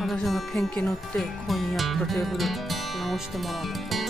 私がペンキ塗ってここにやっとテーブル直してもらうの。